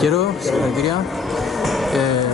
καιρό, συγχαρητήρια. Ε,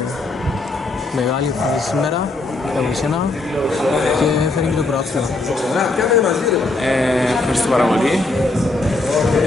μεγάλη εμφάνιση σήμερα από εσένα και έφερε και το πρωτάθλημα. Ε, ευχαριστώ πάρα πολύ.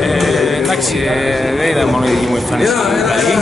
Ε, εντάξει, ε, δεν ήταν μόνο η δική μου εμφάνιση καλή.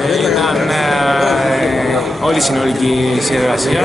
Ε, ήταν ε, όλη η συνολική συνεργασία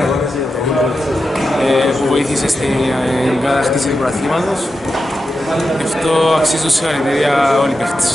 ε, που βοήθησε στην ε, κατακτήση του πρωταθλήματος. Γι' αυτό αξίζω συγχαρητήρια όλοι οι παίχτες.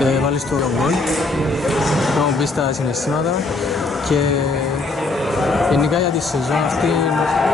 Ε, βάλεις το γκολ, να μου πεις τα συναισθήματα και γενικά για τη σεζόν αυτή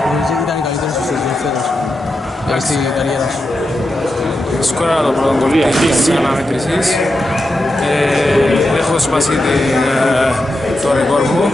νομίζω ότι ήταν η καλύτερη σου σεζόν φέτος ε, στην καριέρα σου. Σκόρα το πρώτο γκολ της αναμέτρησης. Ε, έχω σπάσει την, ε, το ρεκόρ μου.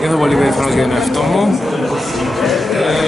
Νιώθω πολύ περήφανος για τον εαυτό μου. Ε,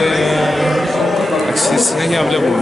εντάξει, στη συνέχεια βλέπουμε.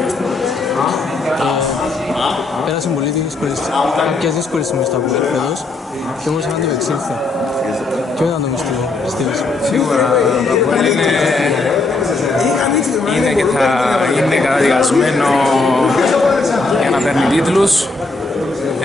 Πέρασε πολύ δύσκολες, κάποιες δύσκολες στιγμές τα Αποέλ φέτος και όμως αν αντιβεξήλθε. Ποιο ήταν το μυστικό, πιστεύεις. Σίγουρα το Αποέλ είναι, είναι και θα είναι καταδικασμένο για να παίρνει τίτλους.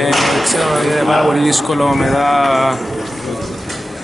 Ε, ξέρω ότι είναι πάρα πολύ δύσκολο μετά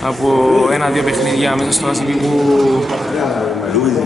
από ένα-δύο παιχνίδια μέσα στο ACP που,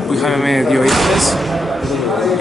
που είχαμε με δύο ήττες.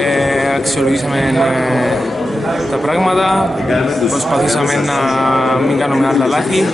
Ε, αξιολογήσαμε ε, τα πράγματα, προσπαθήσαμε να μην κάνουμε άλλα λάθη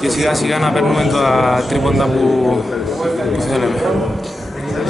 και σιγά σιγά να παίρνουμε τα τρίποντα που, που θέλουμε.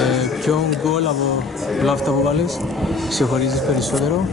Ε, ποιο γκολ από όλα αυτά που βάλεις ξεχωρίζεις περισσότερο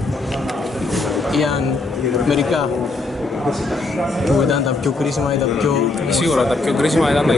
ή αν μερικά που ήταν τα πιο κρίσιμα ή τα πιο... Σίγουρα τα πιο κρίσιμα ήταν τα,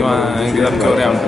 και τα πιο ωραία μου.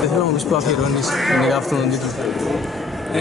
Δεν θέλω να μου πεις που αφιερώνεις γενικά αυτόν τον τίτλο. Ε,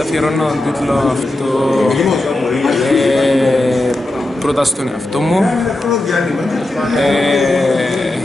αφιερώνω τον τίτλο αυτό ε, πρώτα στον εαυτό μου. Ε,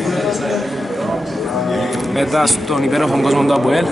μετά στον υπέροχο κόσμο του ΑΠΟΕΛ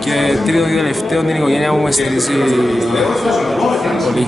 και τρίτον και τελευταίο την οικογένεια μου με στηρίζει πολύ.